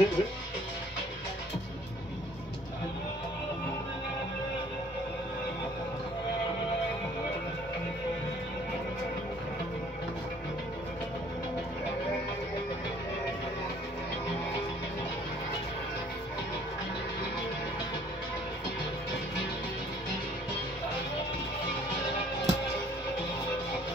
Mm-hmm.